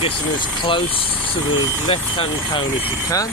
getting as close to the left hand cone as you can,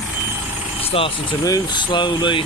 starting to move slowly,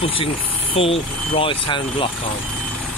putting full right hand lock on.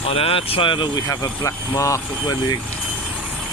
On our trailer we have a black mark when the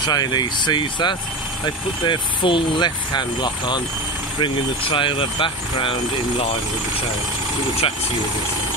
trainee sees that. They put their full left hand lock on, bringing the trailer back round in line with the trailer, with the tractor unit.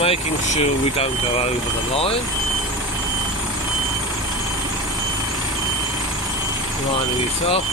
Making sure we don't go over the line. Lining it up.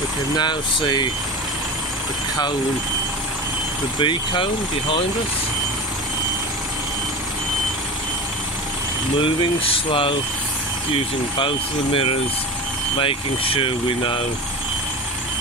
We can now see the cone, the B cone behind us. Moving slow, using both of the mirrors, making sure we know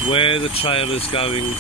where the trail is going,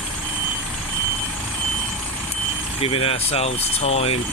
giving ourselves time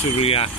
to react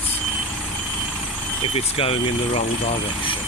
if it's going in the wrong direction.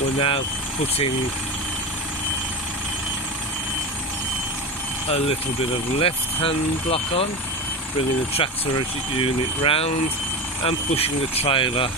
We're now putting a little bit of left hand lock on, bringing the tractor unit round and pushing the trailer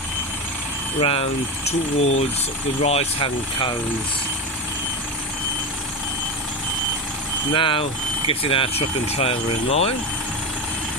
round towards the right hand cones. Now getting our truck and trailer in line,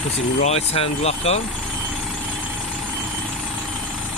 putting right hand lock on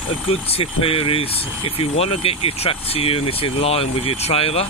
a good tip here is if you want to get your tractor unit in line with your trailer,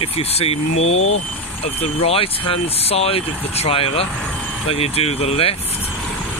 if you see more of the right hand side of the trailer than you do the left,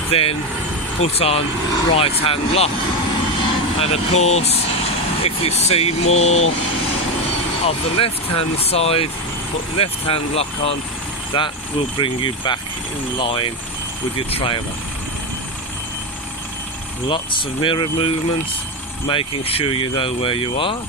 then put on right hand lock. And of course, if you see more of the left hand side, put left hand lock on, that will bring you back in line with your trailer lots of mirror movements, making sure you know where you are.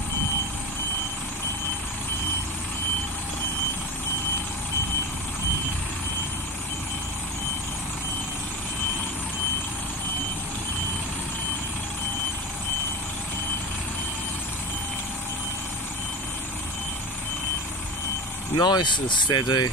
Nice and steady,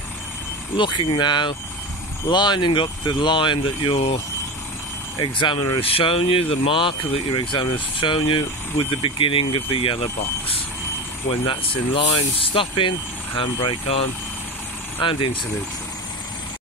looking now, lining up the line that you're examiner has shown you, the marker that your examiner has shown you with the beginning of the yellow box. When that's in line, stop in, handbrake on and into neutral.